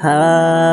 Ah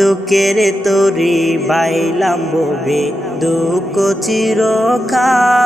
দুঃখের তরি বাইলাম ববে দুঃখ চিরকাল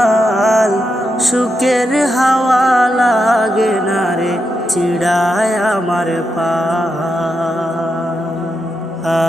সুখের হাওয়া লাগে না রে চিড়ায় আমার পা আ,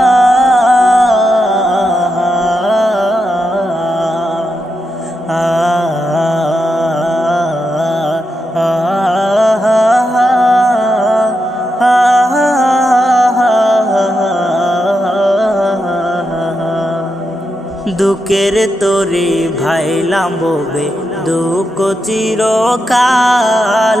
দুঃখের তোরে ভাইলাম ববে, দুঃখ চিরকাল।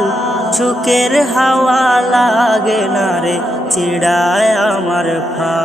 সুখের হাওয়া লাগে না রে, চিড়ায় আমার ফা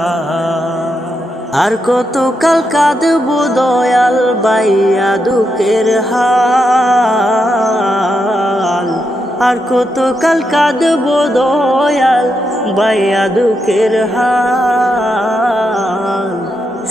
আর কত কাল কাঁদবো দয়াল বাইয়া দুঃখের হাল। আর কত কাল কাঁদবো দয়াল বাইয়া দুঃখের হাল।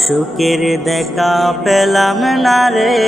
সুখের দেখা পেলাম না রে।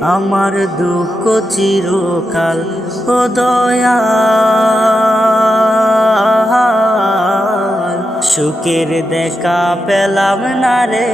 আমার দুঃখ চিরকাল ও দয়াল। সুখের দেখা পেলাম না রে।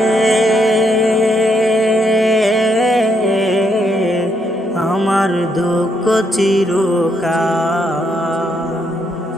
আমার দুঃখ চিরকাল।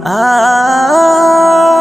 আ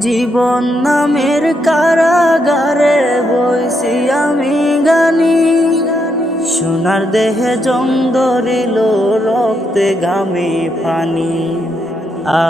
জীবন নামের কারাগারে বইছি আমি গানি সোনার দেহে জং ধরিল রক্তে ঘামে পানি আ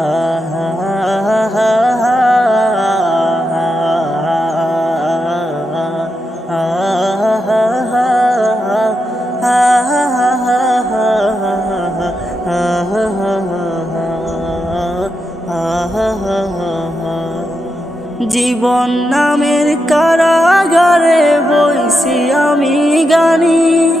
জীবন নামের কারাগারে বইছি আমি গানি।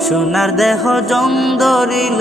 সোনার দেহ জং ধরিল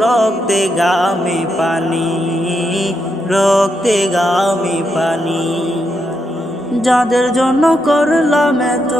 রক্তে গামে পানি, রক্তে গামে পানি। যাদের জন্য করলাম এত,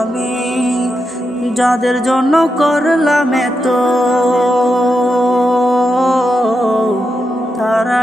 আমি। যাদের জন্য করলাম এত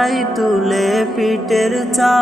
তারাই তুলে পিঠের চা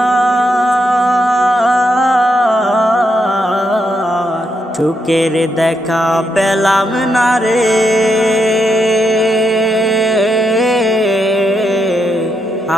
সুখের দেখা পেলাম না রে।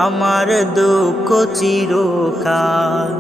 আমার দুঃখ চিরকাল।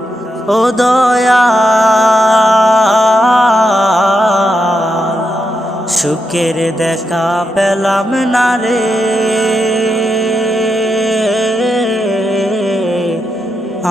ও দয়া সুখের দেখা পেলাম না রে।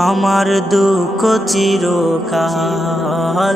আমার দুঃখ চিরকাল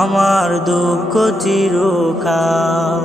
আমার দুঃখ চিরকাল।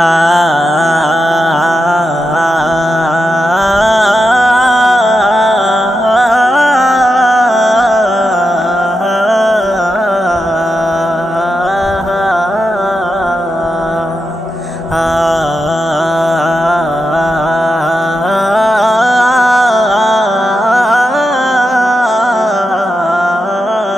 আ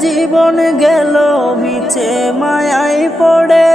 জীবন গেল মিছে মায়াই পড়ে।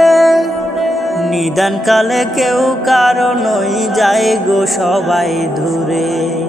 নিদান কালে কেউ কারণই যাই গো সবাই ধরে।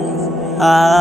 আ।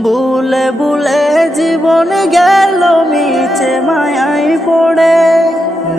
ভুলে ভুলে জীবন গেল, মিছে মায়াই পড়ে।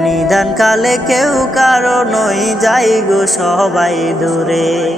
নিদান কালে কেউ কারও নই যাই গো সবাই দূরে।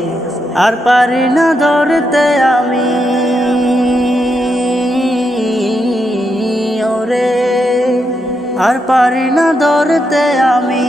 আর পারি না ধরতে আমি। ওরে, আর পারি না ধরতে আমি।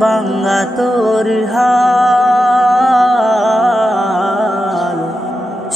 বাঙ্গা তোর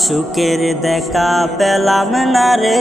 সুখের দেখা পেলাম না রে।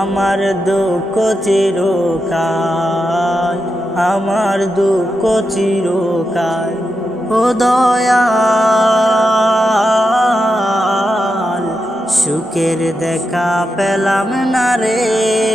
আমার দুঃখ চিরকাল, আমার দুঃখ চিরকাল। ও দয়াল, সুখের দেখা পেলাম না রে।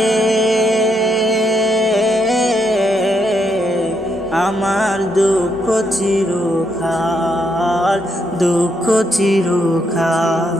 চিরকাল দুঃখ চিরকাল।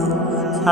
আ